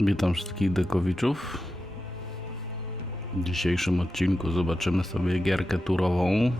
Witam wszystkich dekowiczów. W dzisiejszym odcinku zobaczymy sobie gierkę turową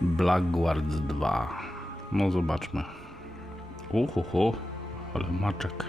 Blackguards 2. No zobaczmy. Uhuhu, ale maczek.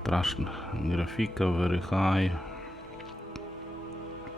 Straszny. Grafika very high.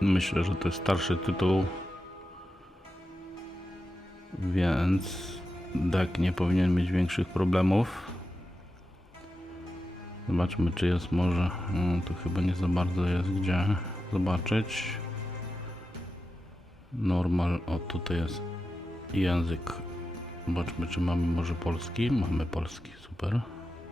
Myślę, że to jest starszy tytuł. Więc deck nie powinien mieć większych problemów. Zobaczmy, czy jest może. No, to chyba nie za bardzo jest gdzie zobaczyć. Normal. O, tutaj jest język. Zobaczmy, czy mamy może polski. Mamy polski, super.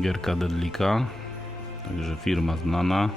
Gierka Dedlika. Także firma znana.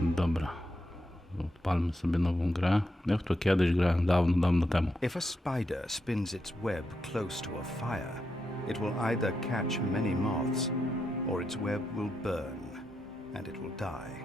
Dobra. Odpalmy sobie nową grę. To kiedyś grałem dawno, dawno temu. If a spider spins its web close to a fire, it will either catch many moths or its web will burn and it will die.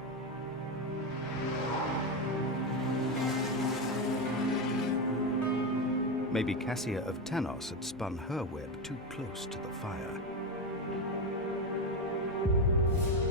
Maybe Cassia of Tenos had spun her web too close to the fire.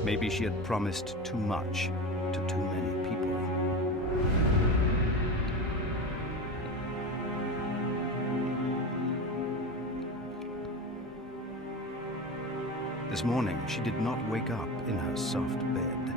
Maybe she had promised too much to too many people. This morning, she did not wake up in her soft bed.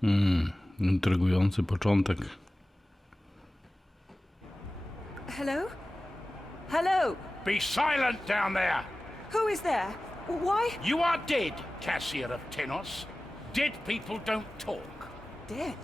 Hmm, Intrygujący początek. Hello? Hello? Be silent down there! Who is there? Why? You are dead, Cassia of Tenos. Dead people don't talk. Dead?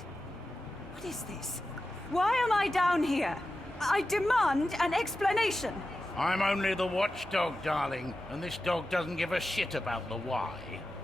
What is this? Why am I down here? I demand an explanation. I'm only the watchdog, darling, and this dog doesn't give a shit about the why.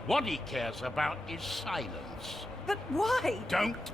What he cares about is silence. But why? Don't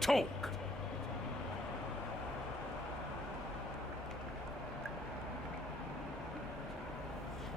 talk.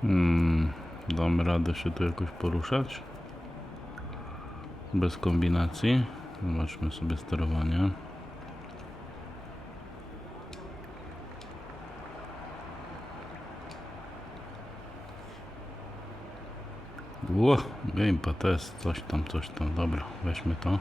Hmm, Damy radę się tu jakoś poruszać? Bez kombinacji. Zobaczmy sobie sterowanie. Ło, gamepad jest coś tam, coś tam. Dobra, weźmy to.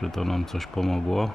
Czy to nam coś pomogło?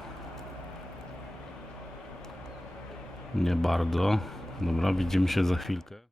Nie bardzo. Dobra, widzimy się za chwilkę.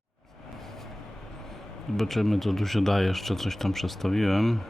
Zobaczymy, co tu się da. Jeszcze coś tam przestawiłem.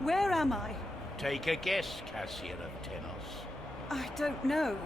Where am I? Take a guess, Cassia of Tenos. I don't know.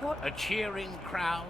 What A cheering crowd?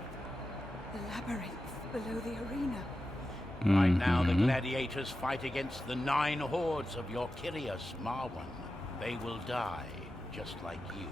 the labyrinth below the arena? Right now, the mm-hmm. gladiators fight against the nine hordes of your Kyrios Marwan. They will die, just like you,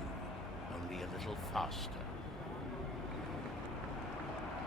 only a little faster.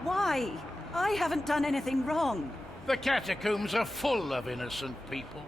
Why? I haven't done anything wrong. The catacombs are full of innocent people.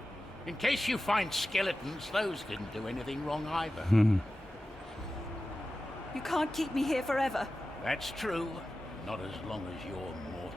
In case you find skeletons, those didn't do anything wrong either. Hmm. You can't keep me here forever. That's true. Not as long as you're mortal.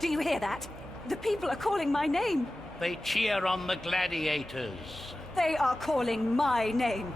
Do you hear that? The people are calling my name. They cheer on the gladiators. They are calling my name.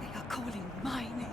They are calling my name.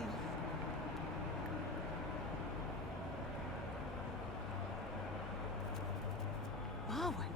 Marwan.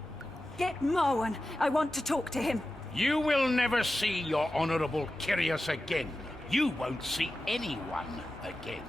Get Marwan. I want to talk to him. You will never see your honorable Kyrios again. You won't see anyone again.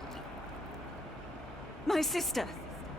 My sister,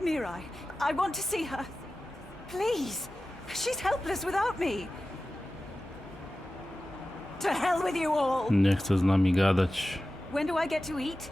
Mirai. I want to see her. Please. She's helpless without me. To hell with you all. Nie chce z nami gadać. When do I get to eat?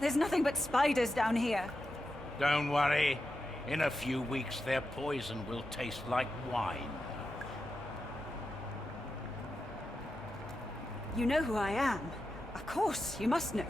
There's nothing but spiders down here. Don't worry. In a few weeks, their poison will taste like wine. You know who I am. Of course, you must know.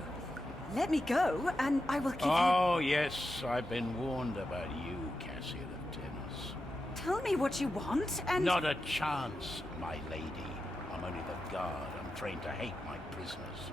Let me go, and I will give you. Oh, yes, I've been warned about you, Cassia of Tenos. Tell me what you want, and. Not a chance, my lady. I'm only the guard. I'm trained to hate my prisoners.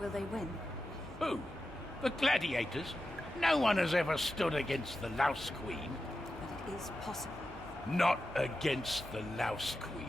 Will they win? Who? The gladiators? No one has ever stood against the Louse Queen. But it is possible. Not against the Louse Queen.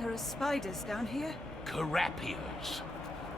There are spiders down here. Carapiers.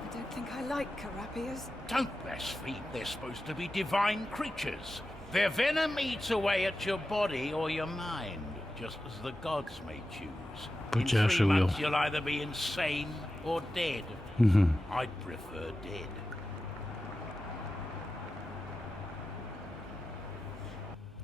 I don't think I like carapiers. Don't blaspheme. They're supposed to be divine creatures. Their venom eats away at your body or your mind, just as the gods may choose. In three Pocieszył ją. months, you'll either be insane or dead. Mm-hmm. I'd prefer dead.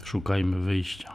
Szukajmy wyjścia.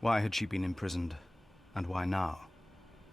Why had she been imprisoned? And why now?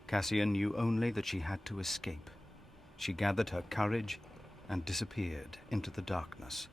Cassian knew only that she had to escape. She gathered her courage and disappeared into the darkness.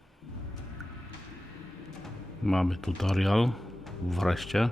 Mamy tutorial. Wreszcie.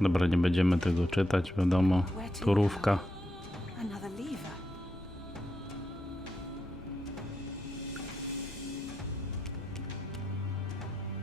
Dobra, nie będziemy tego czytać, wiadomo. Turówka.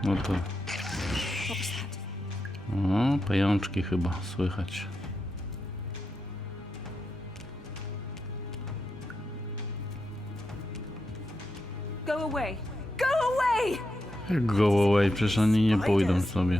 No to... O, pajączki chyba słychać. Go away! Go away! Jak go away, przecież oni nie pójdą sobie.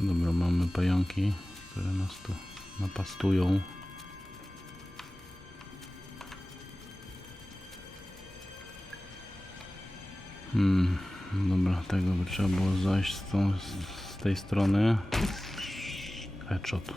Dobra, mamy pająki, które nas tu napastują. Hmm, dobra, tego by trzeba było zajść z, tą, z tej strony. Headshot.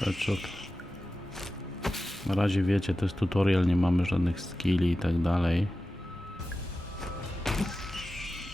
No, Na razie wiecie, to jest tutorial, nie mamy żadnych skilli i tak dalej.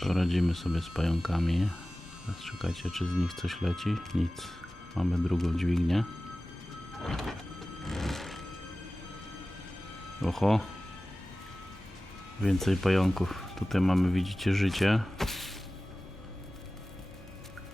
Poradzimy sobie z pająkami. Teraz czekajcie, czy z nich coś leci? Nic. Mamy drugą dźwignię. Oho. Więcej pająków. Tutaj mamy, widzicie, życie.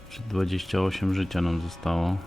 Czy 28 życia nam zostało.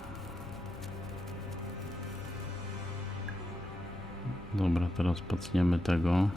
Dobra, teraz pacniemy tego.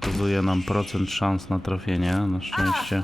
Pokazuje nam procent szans na trafienie. Na szczęście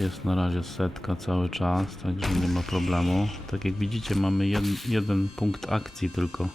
jest na razie setka cały czas, także nie ma problemu. Tak jak widzicie, mamy jed, jeden punkt akcji tylko.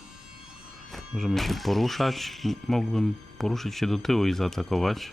Możemy się poruszać. M- Mógłbym poruszyć się do tyłu i zaatakować.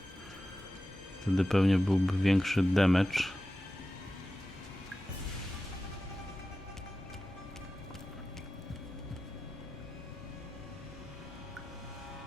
Wtedy pewnie byłby większy damage.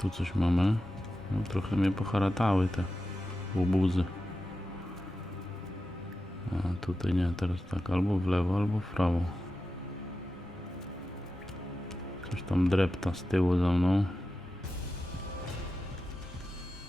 Tu coś mamy. No, trochę mnie poharatały te łobuzy. A tutaj nie, teraz tak, albo w lewo, albo w prawo. Coś tam drepta z tyłu za mną.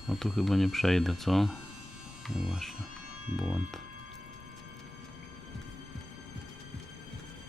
No tu chyba nie przejdę, co? No właśnie, błąd.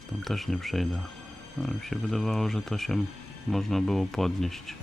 Tam też nie przejdę. Ale mi się wydawało, że to się można było podnieść.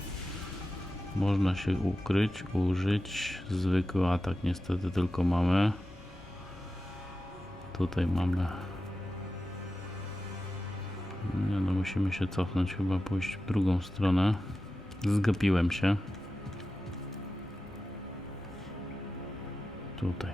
Można się ukryć, użyć. Zwykły atak niestety tylko mamy. Tutaj mamy. Nie no, musimy się cofnąć, chyba pójść w drugą stronę. Zgapiłem się. Tutaj.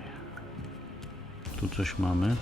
Tu coś mamy.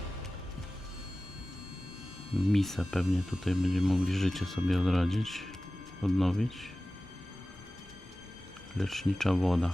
Misę pewnie tutaj będziemy mogli życie sobie odrodzić, odnowić. Lecznicza woda.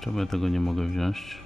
Czemu ja tego nie mogę wziąć?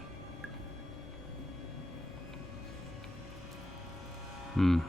Hmm.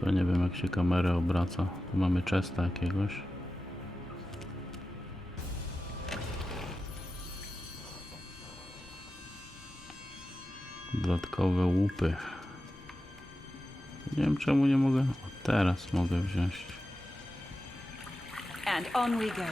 Co, nie wiem jak się kamerę obraca. Tu mamy chesta jakiegoś. Dodatkowe łupy. Nie wiem czemu nie mogę. O, teraz mogę wziąć. And on we go.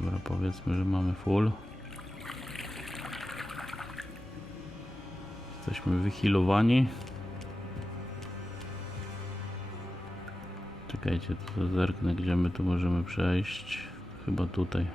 Dobra, powiedzmy, że mamy full. Jesteśmy wyhealowani. Czekajcie, to zerknę, gdzie my tu możemy przejść. chyba tutaj.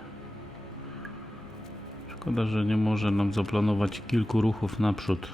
Szkoda, że nie może nam zaplanować kilku ruchów naprzód.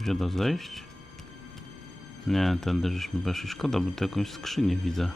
Gdzie da zejść? Nie, tędy żeśmy weszli. Szkoda, bo tu jakąś skrzynię widzę.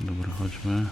Dobra, chodźmy.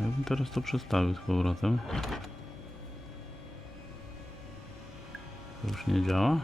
Ja bym teraz to przestawił z powrotem. To już nie działa?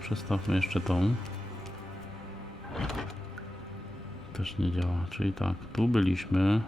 Przestawmy jeszcze tą. Też nie działa, czyli tak, tu byliśmy.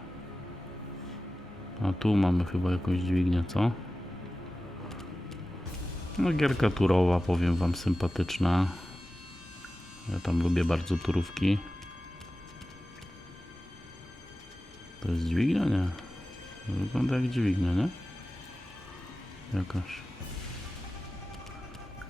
A tu mamy chyba jakąś dźwignię, co? No gierka turowa, powiem wam, sympatyczna. Ja tam lubię bardzo turówki. To jest dźwignia, nie? Wygląda jak dźwignia, nie? Jakaś.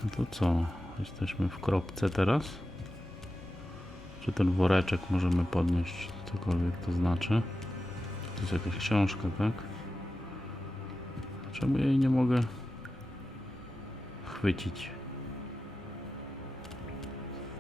No to co? Jesteśmy w kropce teraz? Czy ten woreczek możemy podnieść? Cokolwiek to znaczy. To jest jakaś książka, tak? Czemu jej nie mogę chwycić?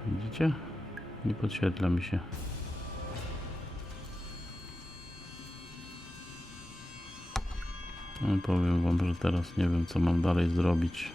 Widzicie? Nie podświetla mi się. No, powiem wam, że teraz nie wiem co mam dalej zrobić.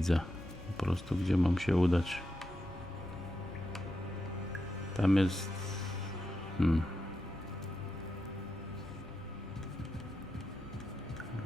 Widzę po prostu gdzie mam się udać. Tam jest. Hmm.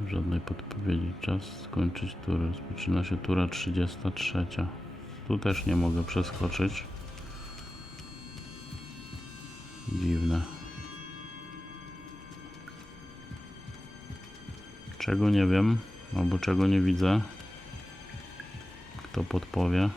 Żadnej podpowiedzi. Czas skończyć turę. Rozpoczyna się tura 33. Tu też nie mogę przeskoczyć. Dziwne. Czego nie wiem, albo czego nie widzę. Kto podpowie?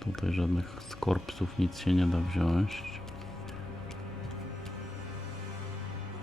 Tutaj żadnych skorpsów nic się nie da wziąć.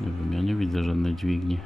Nie wiem, ja nie widzę żadnej dźwigni.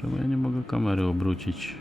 Czemu ja nie mogę kamery obrócić?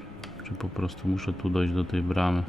Czy po prostu muszę tu dojść do tej bramy?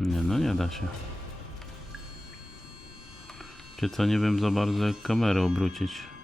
Nie, no nie da się. Czy co, nie wiem za bardzo jak kamerę obrócić.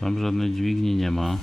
Tam żadnej dźwigni nie ma.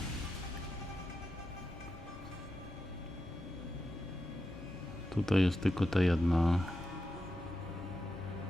Tutaj jest tylko ta jedna.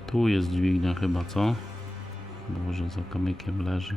Tu jest dźwignia chyba, co? Może za kamykiem leży.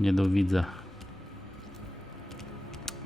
Nie dowidzę.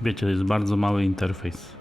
Wiecie, jest bardzo mały interfejs.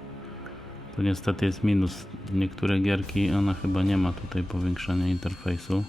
To niestety jest minus. Niektóre gierki, ona chyba nie ma tutaj powiększania interfejsu.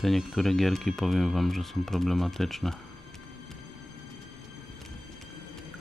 Te niektóre gierki powiem wam, że są problematyczne.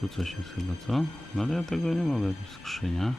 Tu coś jest chyba, co? No ale ja tego nie mogę, to skrzynia.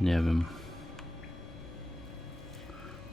Nie wiem.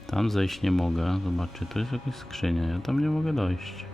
Tam zejść nie mogę. Zobaczcie, to jest jakaś skrzynia. Ja tam nie mogę dojść.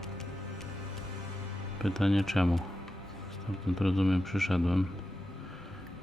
Pytanie czemu? Stamtąd rozumiem, przyszedłem.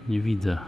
Nie widzę.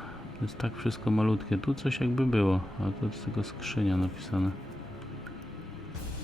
Jest tak wszystko malutkie. Tu coś jakby było, a to jest tylko skrzynia napisane.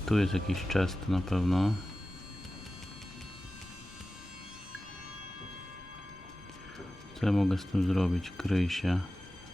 Tu jest jakiś chest na pewno. Co ja mogę z tym zrobić? Kryj się.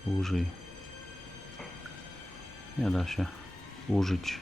Użyj. Nie da się użyć.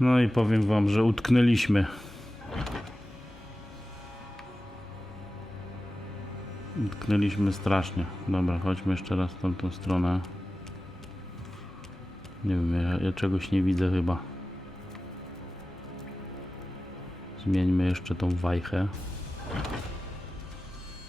No i powiem wam, że utknęliśmy. Utknęliśmy strasznie. Dobra, chodźmy jeszcze raz w tamtą stronę. Nie wiem, ja, ja czegoś nie widzę chyba. Zmieńmy jeszcze tą wajchę.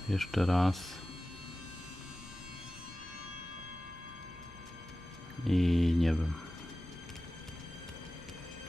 Jeszcze raz. I nie wiem.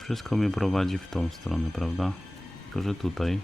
Wszystko mnie prowadzi w tą stronę, prawda? Tylko, że tutaj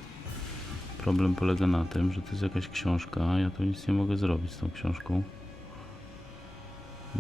problem polega na tym, że to jest jakaś książka, ja tu nic nie mogę zrobić z tą książką.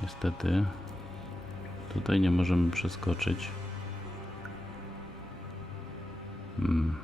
Niestety. Tutaj nie możemy przeskoczyć. Hmm.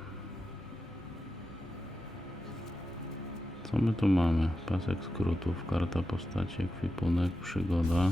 Co my tu mamy? Pasek skrótów, karta postaci, ekwipunek, przygoda.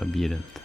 Labirynt.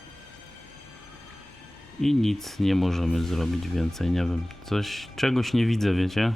I nic nie możemy zrobić więcej, nie wiem. Coś, czegoś nie widzę, wiecie?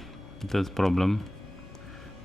To jest problem.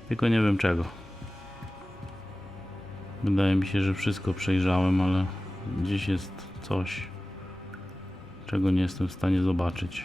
Tylko nie wiem czego. Wydaje mi się, że wszystko przejrzałem, ale gdzieś jest coś, czego nie jestem w stanie zobaczyć.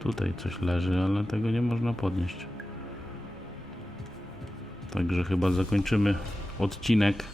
Tutaj coś leży, ale tego nie można podnieść. Także chyba zakończymy odcinek.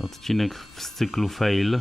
Odcinek z cyklu fail.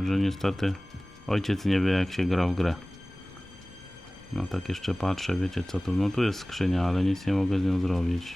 Że niestety ojciec nie wie jak się gra w grę. No tak jeszcze patrzę, wiecie co tu. No tu jest skrzynia, ale nic nie mogę z nią zrobić.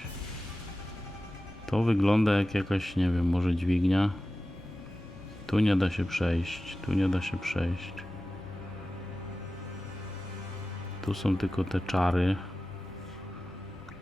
To wygląda jak jakaś, nie wiem, może dźwignia. Tu nie da się przejść, tu nie da się przejść. Tu są tylko te czary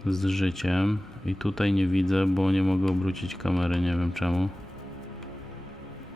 z życiem i tutaj nie widzę, bo nie mogę obrócić kamery, nie wiem czemu.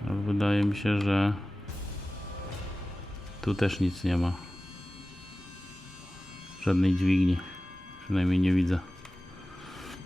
Ale wydaje mi się, że tu też nic nie ma. Żadnej dźwigni. Przynajmniej nie widzę.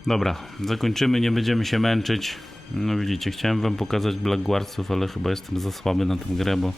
Dobra, zakończymy, nie będziemy się męczyć. No widzicie, chciałem wam pokazać Black Guardsów, ale chyba jestem za słaby na tę grę, bo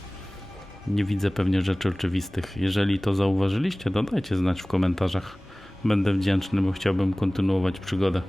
nie widzę pewnie rzeczy oczywistych. Jeżeli to zauważyliście, to dajcie znać w komentarzach. Będę wdzięczny, bo chciałbym kontynuować przygodę.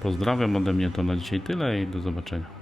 Pozdrawiam ode mnie to na dzisiaj tyle i do zobaczenia.